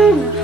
Mm-hmm.